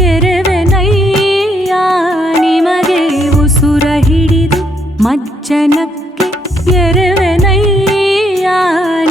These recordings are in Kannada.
ಎರೆವೆನಯ್ಯ, ನಿಮಗೆ ಉಸುರ ಹಿಡಿದು ಮಜ್ಜನಕ್ಕೆ ಎರವೆನಯ್ಯ,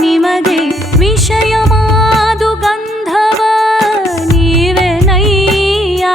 ನಿಮಗೆ ವಿಷಯ ಮಾದು ಗಂಧವ, ನೀವೆನಯ್ಯ,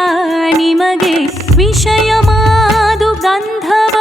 ನಿಮಗೆ ವಿಷಯ ಮಾದು ಗಂಧವ,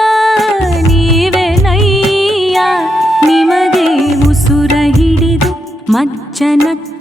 ನೀವೆನಯ್ಯ, ನಿಮಗೆ ಉಸುರ ಹಿಡಿದು ಮಜ್ಜನಕ್ಕೆ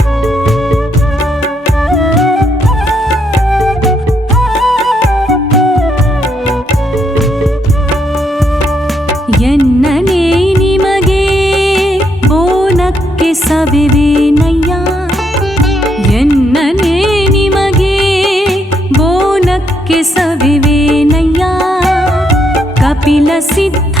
కపిల సిద్ధ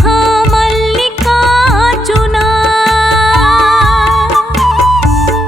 మల్లికార్జున.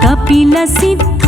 కపిల సిద్ధ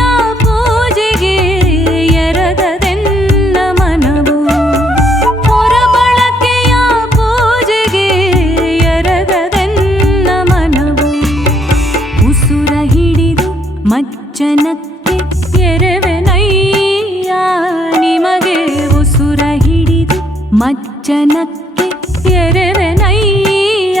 ಮಜ್ಜನಕ್ಕೆ ಎರವೆನಯ್ಯ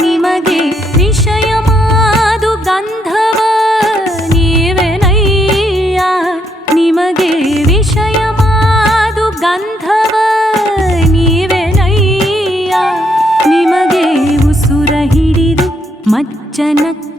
ನಿಮಗೆ ವಿಷಯ ಮಾದು ಗಂಧವ ನೀವೆನಯ್ಯ, ನಿಮಗೆ ವಿಷಯ ಮಾದು ಗಂಧವ ನೀವೆನಯ್ಯ, ನಿಮಗೆ ಉಸುರ ಹಿಡಿದು ಮಜ್ಜನಕ್ಕೆ